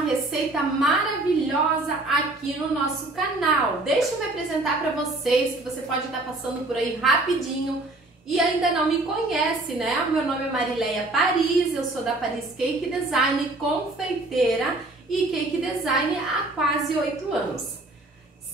uma receita maravilhosa aqui no nosso canal. Deixa eu me apresentar para vocês, que você pode estar passando por aí rapidinho e ainda não me conhece, né? O meu nome é Marileia Paris, eu sou da Paris Cake Design, confeiteira e cake design há quase oito anos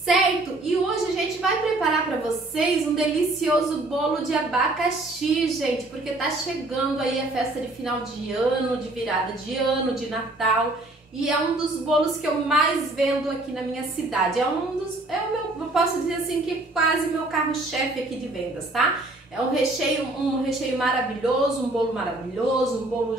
certo? E hoje a gente vai preparar para vocês um delicioso bolo de abacaxi, gente, porque tá chegando aí a festa de final de ano, de virada de ano, de Natal, e é um dos bolos que eu mais vendo aqui na minha cidade. É um dos, é o meu, eu posso dizer assim que quase meu carro-chefe aqui de vendas, tá? É um recheio, um recheio maravilhoso, um bolo maravilhoso, um bolo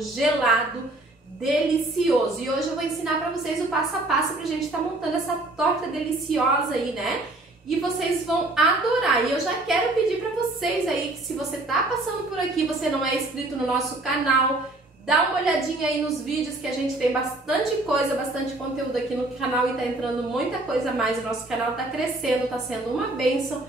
gelado delicioso. E hoje eu vou ensinar para vocês o passo a passo pra gente estar tá montando essa torta deliciosa aí, né? E vocês vão adorar. E eu já quero pedir para vocês aí que se você tá passando por aqui, você não é inscrito no nosso canal, dá uma olhadinha aí nos vídeos que a gente tem bastante coisa, bastante conteúdo aqui no canal e tá entrando muita coisa mais. O nosso canal tá crescendo, tá sendo uma bênção.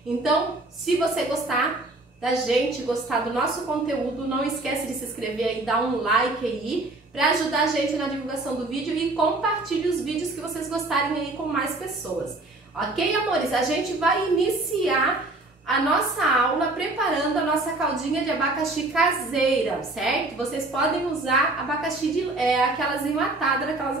Então, se você gostar da gente, gostar do nosso conteúdo, não esquece de se inscrever aí, dar um like aí para ajudar a gente na divulgação do vídeo e compartilhe os vídeos que vocês gostarem aí com mais pessoas. Ok, amores? A gente vai iniciar a nossa aula preparando a nossa caldinha de abacaxi caseira, certo? Vocês podem usar abacaxi de é, aquelas enlatadas, aquelas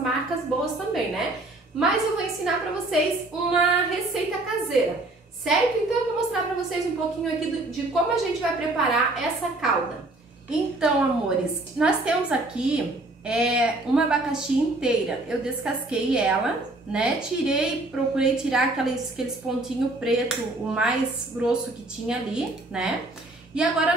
marcas boas também, né? Mas eu vou ensinar para vocês uma receita caseira, certo? Então eu vou mostrar para vocês um pouquinho aqui de como a gente vai preparar essa calda. Então, amores, nós temos aqui é, uma abacaxi inteira. Eu descasquei ela, né? Tirei, procurei tirar aqueles, aqueles pontinhos preto, o mais grosso que tinha ali, né? E agora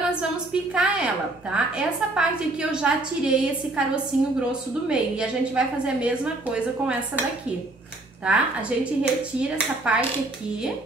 nós vamos picar ela, tá? Essa parte aqui eu já tirei esse carocinho grosso do meio e a gente vai fazer a mesma coisa com essa daqui, tá? A gente retira essa parte aqui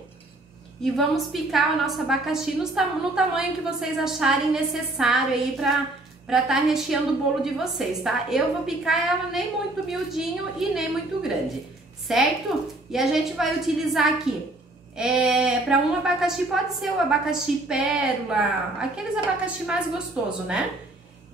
e vamos picar o nosso abacaxi no, no tamanho que vocês acharem necessário aí pra para estar tá recheando o bolo de vocês, tá? Eu vou picar ela nem muito miudinho e nem muito grande, certo? E a gente vai utilizar aqui, é, para um abacaxi, pode ser o abacaxi pérola, aqueles abacaxi mais gostoso, né?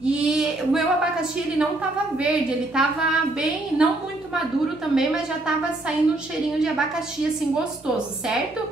E o meu abacaxi, ele não tava verde, ele tava bem, não muito maduro também, mas já tava saindo um cheirinho de abacaxi, assim, gostoso, certo?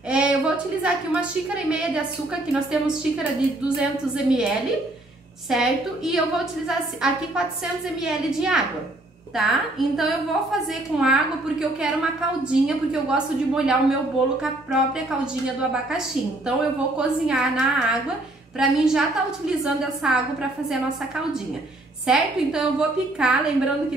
É, eu vou utilizar aqui uma xícara e meia de açúcar, que nós temos xícara de 200 ml, certo? E eu vou utilizar aqui 400 ml de água, tá? Então eu vou fazer com água porque eu quero uma caldinha, porque eu gosto de molhar o meu bolo com a própria caldinha do abacaxi. Então eu vou cozinhar na água para mim já tá utilizando essa água para fazer a nossa caldinha, certo? Então eu vou picar, lembrando que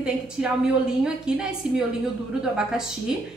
tem que tirar o miolinho aqui, né? Esse miolinho duro do abacaxi.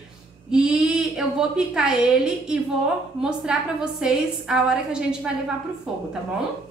E eu vou picar ele e vou mostrar para vocês a hora que a gente vai levar pro fogo, tá bom?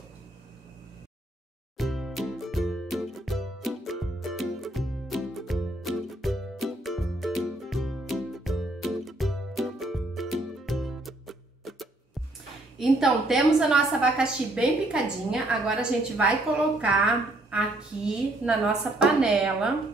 Então, temos a nossa abacaxi bem picadinha, agora a gente vai colocar aqui na nossa panela.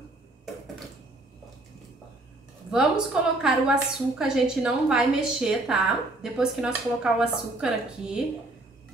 Vamos colocar o açúcar, a gente não vai mexer, tá? Depois que nós colocar o açúcar aqui,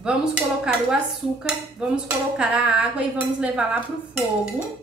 vamos colocar o açúcar, vamos colocar a água e vamos levar lá pro fogo.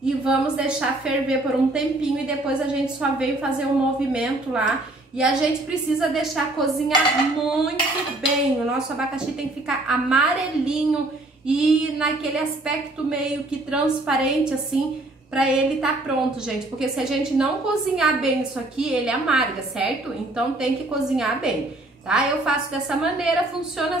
E vamos deixar ferver por um tempinho e depois a gente só vem fazer um movimento lá e a gente precisa deixar cozinhar muito bem. O nosso abacaxi tem que ficar amarelinho e naquele aspecto meio que transparente assim, para ele tá pronto, gente. Porque se a gente não cozinhar bem isso aqui, ele amarga, certo? Então tem que cozinhar bem, tá? Eu faço dessa maneira, funciona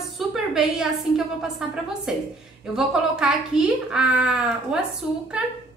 super bem e é assim que eu vou passar para vocês. Eu vou colocar aqui a, o açúcar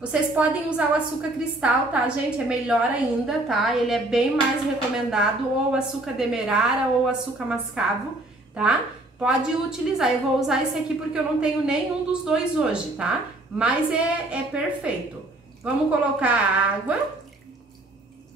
vocês podem usar o açúcar cristal, tá, gente? É melhor ainda, tá? Ele é bem mais recomendado, ou açúcar demerara ou açúcar mascavo, tá? Pode utilizar. Eu vou usar esse aqui porque eu não tenho nenhum dos dois hoje, tá? Mas é, é perfeito. Vamos colocar a água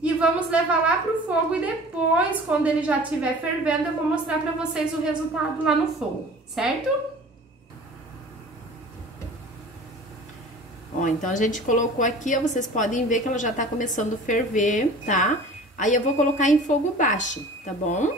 e vamos levar lá pro fogo e depois, quando ele já estiver fervendo, eu vou mostrar pra vocês o resultado lá no fogo, certo? Ó, então a gente colocou aqui, ó, vocês podem ver que ela já tá começando a ferver, tá? Aí eu vou colocar em fogo baixo, tá bom?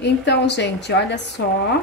Então, gente, olha só.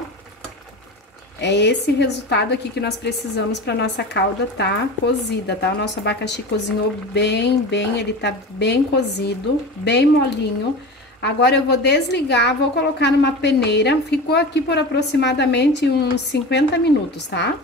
É esse resultado aqui que nós precisamos para nossa calda tá cozida, tá? O nosso abacaxi cozinhou bem, bem, ele tá bem cozido, bem molinho. Agora eu vou desligar, vou colocar numa peneira, ficou aqui por aproximadamente uns 50 minutos, tá?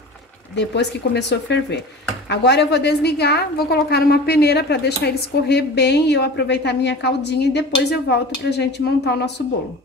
Depois que começou a ferver. Agora eu vou desligar, vou colocar numa peneira para deixar ele escorrer bem e eu aproveitar minha caldinha e depois eu volto pra gente montar o nosso bolo.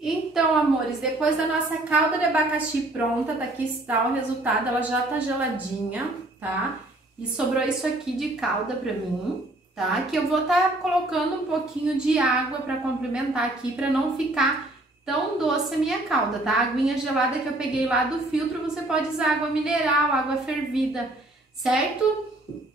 Então, amores, depois da nossa calda de abacaxi pronta, daqui está o resultado, ela já tá geladinha, tá? E sobrou isso aqui de calda pra mim, tá? Que eu vou estar tá colocando um pouquinho de água pra complementar aqui, pra não ficar tão doce a minha calda, tá? A aguinha gelada que eu peguei lá do filtro, você pode usar água mineral, água fervida, certo?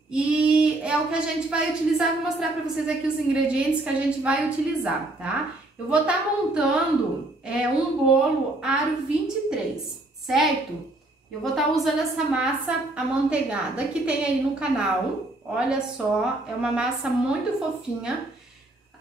E é o que a gente vai utilizar, vou mostrar pra vocês aqui os ingredientes que a gente vai utilizar, tá? Eu vou estar tá montando é, um bolo aro 23, certo? Eu vou estar tá usando essa massa amanteigada que tem aí no canal. Olha só, é uma massa muito fofinha.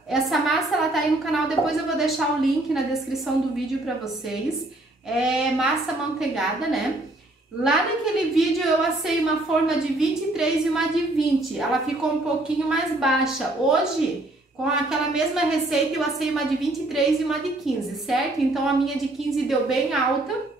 Essa massa, ela tá aí no canal, depois eu vou deixar o link na descrição do vídeo para vocês. É massa amanteigada, né? Lá naquele vídeo eu assei uma forma de 23 e uma de 20. Ela ficou um pouquinho mais baixa. Hoje com aquela mesma receita, eu assei uma de 23 e uma de 15, certo? Então, a minha de 15 deu bem alta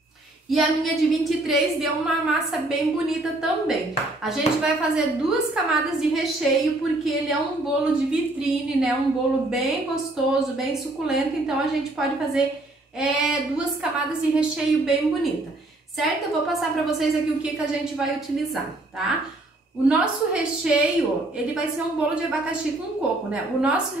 e a minha de 23 deu uma massa bem bonita também. A gente vai fazer duas camadas de recheio, porque ele é um bolo de vitrine, né? Um bolo bem gostoso, bem suculento, então a gente pode fazer é, duas camadas de recheio bem bonita, certo? Eu vou passar para vocês aqui o que, que a gente vai utilizar, tá? O nosso recheio, ele vai ser um bolo de abacaxi com coco, né? O nosso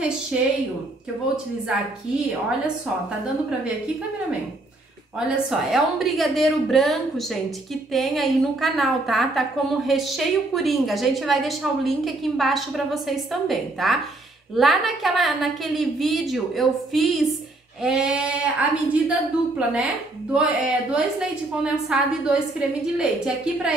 recheio, que eu vou utilizar aqui, olha só, tá dando pra ver aqui, cameraman? Olha só, é um brigadeiro branco, gente, que tem aí no canal, tá? Tá como recheio coringa. A gente vai deixar o link aqui embaixo pra vocês também, tá? Lá naquela, naquele vídeo eu fiz é, a medida dupla, né? Do, é, dois leite condensado e dois creme de leite. Aqui para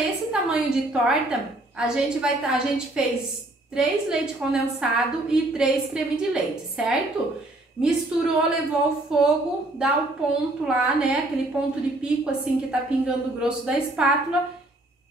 esse tamanho de torta, a gente vai tá, a gente fez três leite condensado e três creme de leite, certo? Misturou, levou ao fogo, dá o ponto lá, né? Aquele ponto de pico assim que tá pingando o grosso da espátula.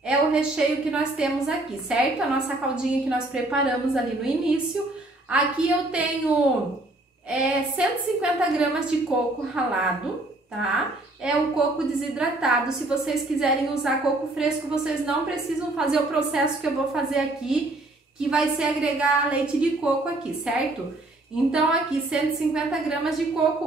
É o recheio que nós temos aqui, certo? A nossa caldinha que nós preparamos ali no início. Aqui eu tenho é, 150 gramas de coco ralado, tá? É o coco desidratado. Se vocês quiserem usar coco fresco, vocês não precisam fazer o processo que eu vou fazer aqui, que vai ser agregar leite de coco aqui, certo? Então, aqui 150 gramas de coco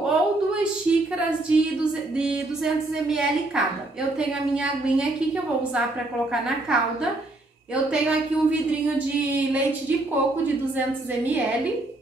ou duas xícaras de 200 ml cada. Eu tenho a minha aguinha aqui que eu vou usar para colocar na calda. Eu tenho aqui um vidrinho de leite de coco de 200 ml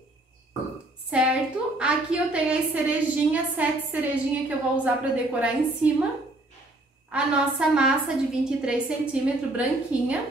certo? Aqui eu tenho as cerejinhas, sete cerejinhas que eu vou usar para decorar em cima. A nossa massa de 23 centímetros, branquinha.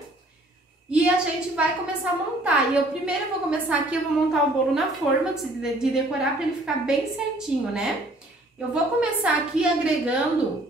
E a gente vai começar a montar. E eu primeiro vou começar aqui, eu vou montar o bolo na forma de, de decorar para ele ficar bem certinho, né? Eu vou começar aqui agregando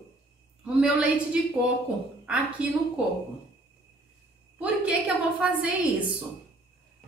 o meu leite de coco aqui no coco. Por que que eu vou fazer isso?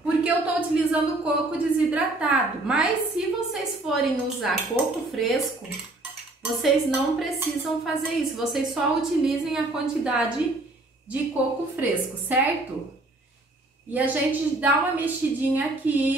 porque eu estou utilizando coco desidratado. Mas se vocês forem usar coco fresco, vocês não precisam fazer isso. Vocês só utilizem a quantidade de coco fresco, certo? E a gente dá uma mexidinha aqui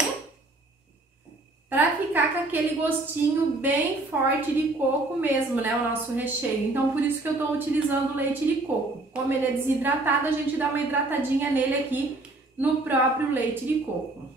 para ficar com aquele gostinho bem forte de coco mesmo, né? O nosso recheio. Então, por isso que eu tô utilizando leite de coco. Como ele é desidratado, a gente dá uma hidratadinha nele aqui no próprio leite de coco.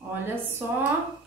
Olha só.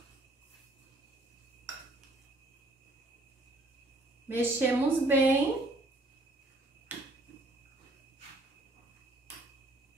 Mexemos bem.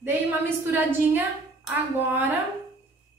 Dei uma misturadinha, agora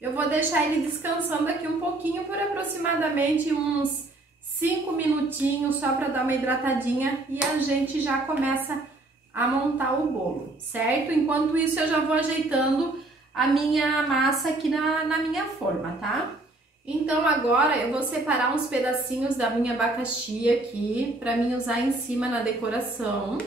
eu vou deixar ele descansando aqui um pouquinho por aproximadamente uns 5 minutinhos só para dar uma hidratadinha e a gente já começa a montar o bolo, certo? Enquanto isso, eu já vou ajeitando a minha massa aqui na, na minha forma, tá? Então, agora eu vou separar uns pedacinhos da minha abacaxi aqui para mim usar em cima na decoração.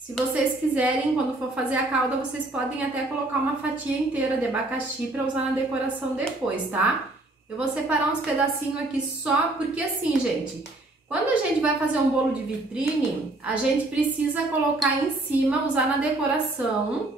Se vocês quiserem, quando for fazer a calda, vocês podem até colocar uma fatia inteira de abacaxi para usar na decoração depois, tá? Eu vou separar uns pedacinhos aqui só porque assim, gente, Quando a gente vai fazer um bolo de vitrine, a gente precisa colocar em cima, usar na decoração,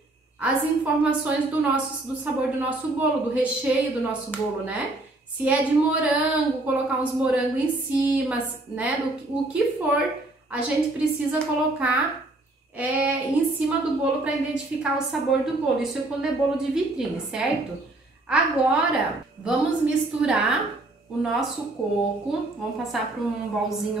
as informações do nosso do sabor do nosso bolo, do recheio do nosso bolo, né? Se é de morango, colocar uns morangos em cima, né? Do, o que for, a gente precisa colocar é, em cima do bolo para identificar o sabor do bolo. Isso é quando é bolo de vitrine, certo? Agora, vamos misturar o nosso coco. Vamos passar para um bolzinho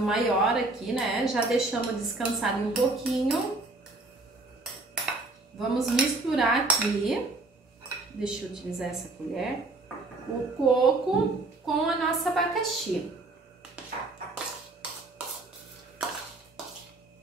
maior aqui, né? Já deixamos descansar um pouquinho. Vamos misturar aqui. Deixa eu utilizar essa colher. O coco com a nossa abacaxi.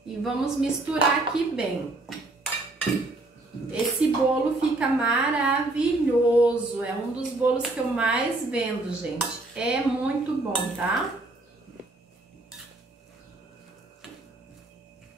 E vamos misturar aqui bem. Esse bolo fica maravilhoso. É um dos bolos que eu mais vendo, gente. É muito bom, tá?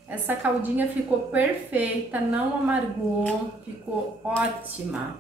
Essa caldinha ficou perfeita, não amargou, ficou ótima.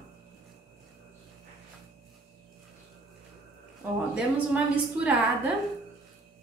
Ó, demos uma misturada.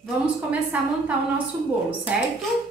Vamos começar a montar o nosso bolo, certo?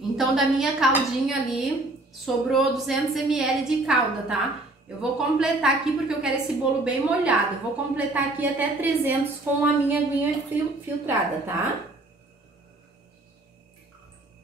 Então, da minha caldinha ali, sobrou 200 ml de calda, tá? Eu vou completar aqui porque eu quero esse bolo bem molhado. Eu vou completar aqui até 300 com a minha aguinha filtrada, tá?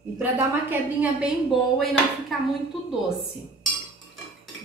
E pra dar uma quebrinha bem boa e não ficar muito doce.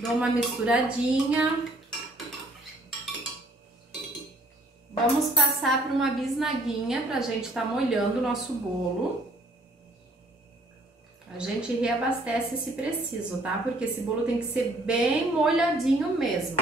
Dou uma misturadinha. Vamos passar para uma bisnaguinha pra gente tá molhando o nosso bolo. A gente reabastece se preciso, tá? Porque esse bolo tem que ser bem molhadinho mesmo.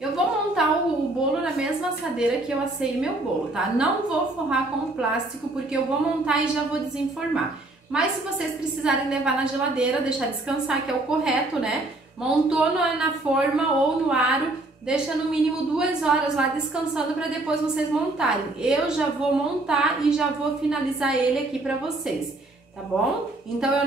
Eu vou montar o, bolo na mesma assadeira que eu assei meu bolo, tá? Não vou forrar com plástico, porque eu vou montar e já vou desenformar. Mas se vocês precisarem levar na geladeira, deixar descansar, que é o correto, né? Montou na forma ou no aro, deixa no mínimo duas horas lá descansando para depois vocês montarem. Eu já vou montar e já vou finalizar ele aqui para vocês tá bom? Então eu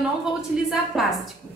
não vou utilizar plástico.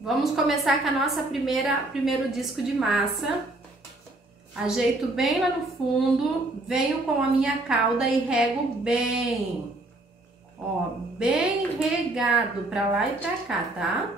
Vamos começar com a nossa primeira, primeiro disco de massa. Ajeito bem lá no fundo, venho com a minha calda e rego bem. Ó, bem regado pra lá e pra cá, tá?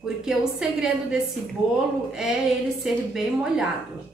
Porque o segredo desse bolo é ele ser bem molhado,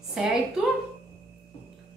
certo?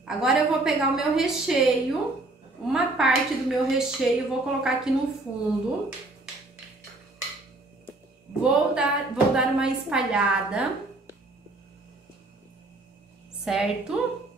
Agora eu vou pegar o meu recheio uma parte do meu recheio, vou colocar aqui no fundo. Vou dar, vou dar uma espalhada, certo?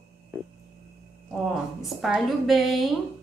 Ó, espalho bem.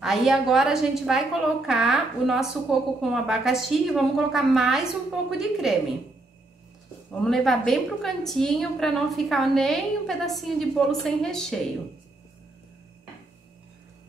Aí agora a gente vai colocar o nosso coco com abacaxi e vamos colocar mais um pouco de creme. Vamos levar bem pro cantinho para não ficar nem um pedacinho de bolo sem recheio.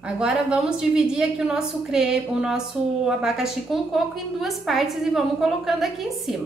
Agora vamos dividir aqui o nosso creme, o nosso abacaxi com coco em duas partes e vamos colocando aqui em cima.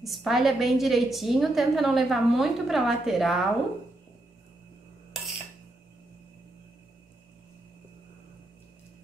Espalha bem direitinho, tenta não levar muito para lateral.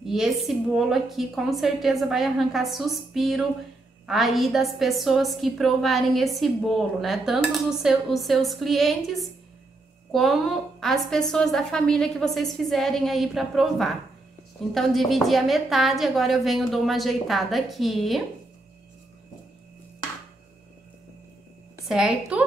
E esse bolo aqui com certeza vai arrancar suspiro aí das pessoas que provarem esse bolo, né? Tanto os, seu, os seus clientes como as pessoas da família que vocês fizerem aí para provar. Então, dividi a metade, agora eu venho, dou uma ajeitada aqui. Certo?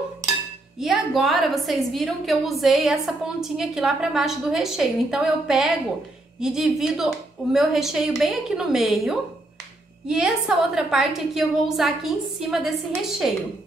E agora, vocês viram que eu usei essa pontinha aqui lá para baixo do recheio. Então, eu pego e divido o meu recheio bem aqui no meio, e essa outra parte aqui eu vou usar aqui em cima desse recheio.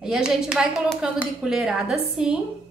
Aí a gente vai colocando de colherada assim.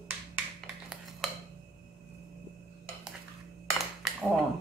Ó,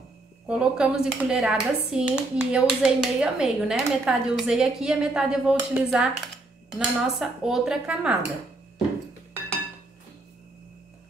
colocamos de colherada assim e eu usei meio a meio, né? Metade eu usei aqui e a metade eu vou utilizar na nossa outra camada.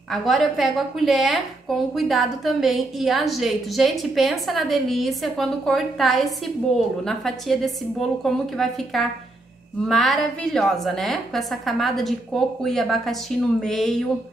Agora eu pego a colher com cuidado também e ajeito. Gente, pensa na delícia quando cortar esse bolo, na fatia desse bolo, como que vai ficar maravilhosa, né? Com essa camada de coco e abacaxi no meio,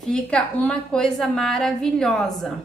fica uma coisa maravilhosa.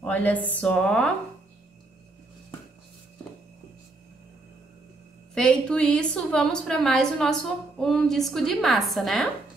Olha só. Feito isso, vamos para mais o nosso um disco de massa, né?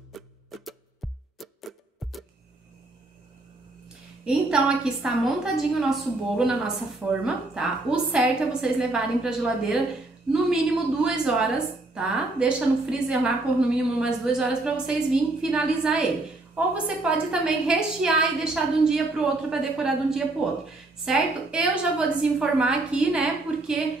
Então, aqui está montadinho o nosso bolo na nossa forma, tá? O certo é vocês levarem para geladeira no mínimo duas horas, tá? Deixa no freezer lá por no mínimo umas duas horas para vocês virem finalizar ele. Ou você pode também rechear e deixar de um dia para o outro para decorar de um dia para o outro, certo? Eu já vou desinformar aqui, né? Porque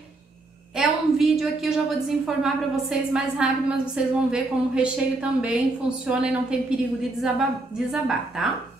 é um vídeo aqui, eu já vou desinformar para vocês mais rápido, mas vocês vão ver como o recheio também funciona e não tem perigo de desabar, desabar tá?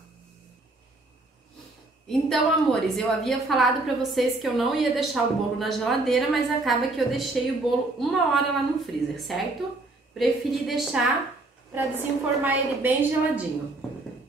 Então, amores, eu havia falado para vocês que eu não ia deixar o bolo na geladeira, mas acaba que eu deixei o bolo uma hora lá no freezer, certo? Preferi deixar para desenformar ele bem geladinho.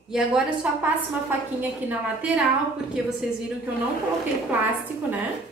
E agora eu só passo uma faquinha aqui na lateral, porque vocês viram que eu não coloquei plástico, né?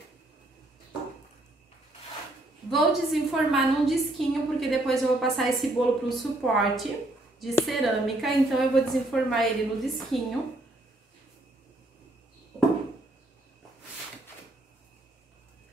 Vou desenformar num disquinho, porque depois eu vou passar esse bolo para um suporte de cerâmica, então eu vou desenformar ele no disquinho.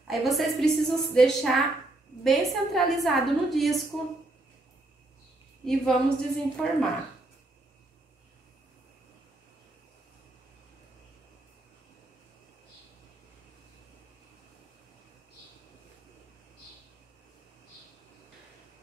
Aí vocês precisam deixar bem centralizado no disco e vamos desenformar.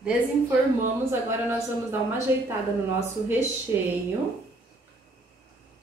Desenformamos, agora nós vamos dar uma ajeitada no nosso recheio.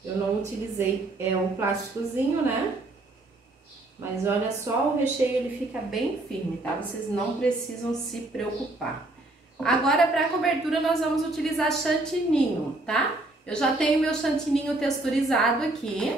Eu não utilizei é, um plásticozinho, né? Mas olha só, o recheio ele fica bem firme, tá? Vocês não precisam se preocupar. Agora, para cobertura, nós vamos utilizar chantininho, tá? Eu já tenho meu chantininho texturizado aqui.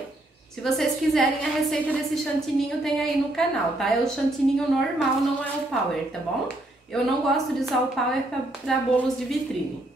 Se vocês quiserem a receita desse chantininho, tem aí no canal, tá? É o chantininho normal, não é o power, tá bom? Eu não gosto de usar o power para bolos de vitrine.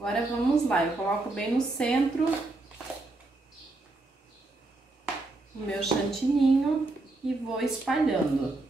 Agora vamos lá, eu coloco bem no centro o meu chantininho e vou espalhando.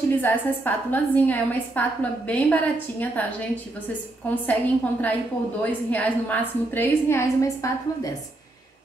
Utilizar essa espátulazinha, é uma espátula bem baratinha, tá, gente? Vocês conseguem encontrar aí por dois reais, no máximo três reais uma espátula dessa.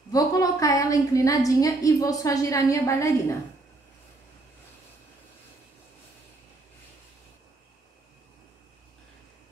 Vou colocar ela inclinadinha e vou só girar minha bailarina.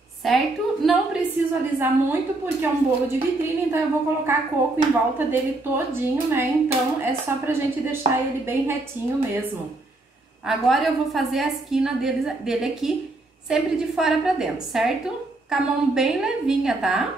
Certo? Não preciso alisar muito porque é um bolo de vitrine, então eu vou colocar coco em volta dele todinho, né? Então é só pra gente deixar ele bem retinho mesmo. Agora eu vou fazer a esquina dele, dele aqui, sempre de fora pra dentro, certo? Com a mão bem levinha, tá?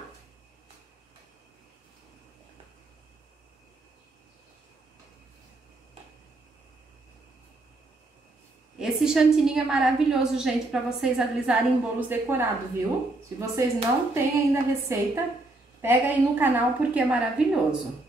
Esse chantininho é maravilhoso, gente, para vocês alisarem em bolos decorados, viu? Se vocês não têm ainda receita, pega aí no canal porque é maravilhoso.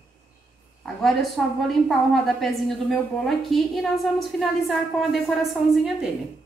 Agora eu só vou limpar o rodapézinho do meu bolo aqui e nós vamos finalizar com a decoraçãozinha dele.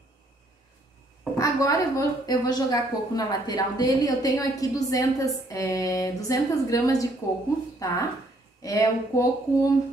Agora eu vou, eu vou jogar coco na lateral dele, eu tenho aqui 200, é, 200 gramas de coco, tá? É o coco,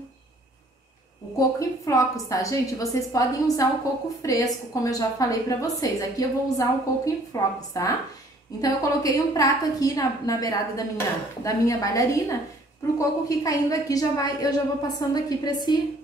o coco em flocos, tá, gente? Vocês podem usar o coco fresco, como eu já falei pra vocês. Aqui eu vou usar o coco em flocos, tá? Então eu coloquei um prato aqui na, na beirada da minha, da minha bailarina Pro coco que caindo aqui, já vai, eu já vou passando aqui para esse,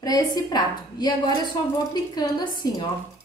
pra esse prato. E agora eu só vou aplicando assim, ó.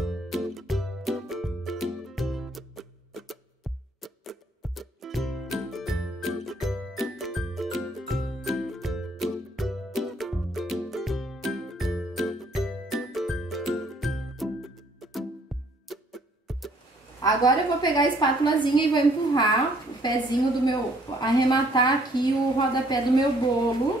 Agora eu vou pegar a espátulazinha e vou empurrar o pezinho do meu... Arrematar aqui o rodapé do meu bolo.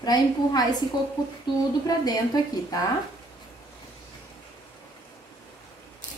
Pra empurrar esse coco tudo pra dentro aqui, tá?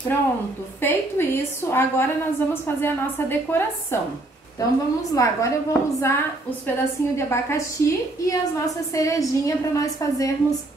Pronto, feito isso, agora nós vamos fazer a nossa decoração. Então vamos lá, agora eu vou usar os pedacinhos de abacaxi e as nossas cerejinhas para nós fazermos...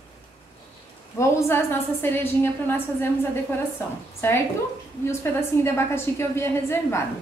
Vou usar as nossas cerejinhas para nós fazermos a decoração, certo? E os pedacinhos de abacaxi que eu havia reservado.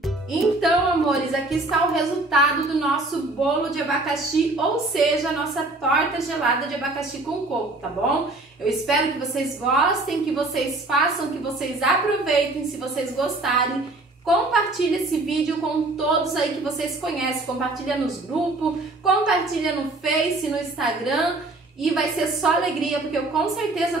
Então, amores, aqui está resultado do nosso bolo de abacaxi, ou seja, a nossa torta gelada de abacaxi com coco, tá bom? Eu espero que vocês gostem, que vocês façam, que vocês aproveitem, se vocês gostarem. Compartilhe esse vídeo com todos aí que vocês conhecem, compartilha nos grupos, compartilha no Face, no Instagram e vai ser só alegria, porque eu com certeza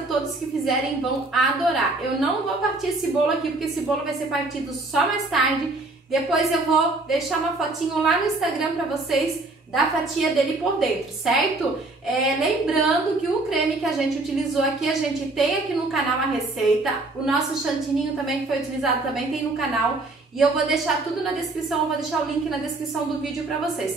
todos que fizerem vão adorar. Eu não vou partir esse bolo aqui, porque esse bolo vai ser partido só mais tarde, depois eu vou deixar uma fotinho lá no Instagram para vocês da fatia dele por dentro, certo? É, lembrando que o creme que a gente utilizou aqui, a gente tem aqui no canal a receita. O nosso chantininho também que foi utilizado também tem no canal. E eu vou deixar tudo na descrição, eu vou deixar o link na descrição do vídeo para vocês,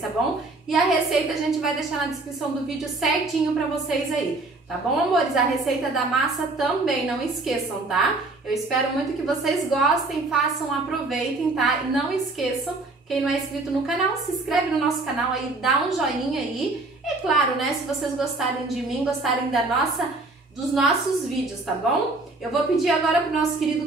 tá bom? E a receita a gente vai deixar na descrição do vídeo certinho para vocês aí. Tá bom, amores? A receita da massa também, não esqueçam, tá? Eu espero muito que vocês gostem, façam, aproveitem, tá? E não esqueçam, quem não é inscrito no canal, se inscreve no nosso canal aí, dá um joinha aí. E claro, né, se vocês gostarem de mim, gostarem da nossa dos nossos vídeos, tá bom? Eu vou pedir agora pro nosso querido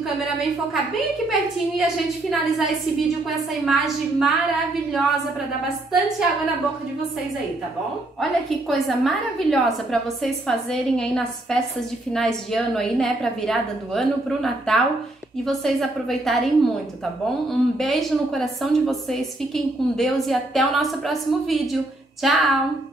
cameraman focar bem aqui pertinho e a gente finalizar esse vídeo com essa imagem maravilhosa para dar bastante água na boca de vocês aí, tá bom? Olha que coisa maravilhosa para vocês fazerem aí nas festas de finais de ano aí, né, para virada do ano, pro Natal e vocês aproveitarem muito, tá bom? Um beijo no coração de vocês, fiquem com Deus e até o nosso próximo vídeo. Tchau!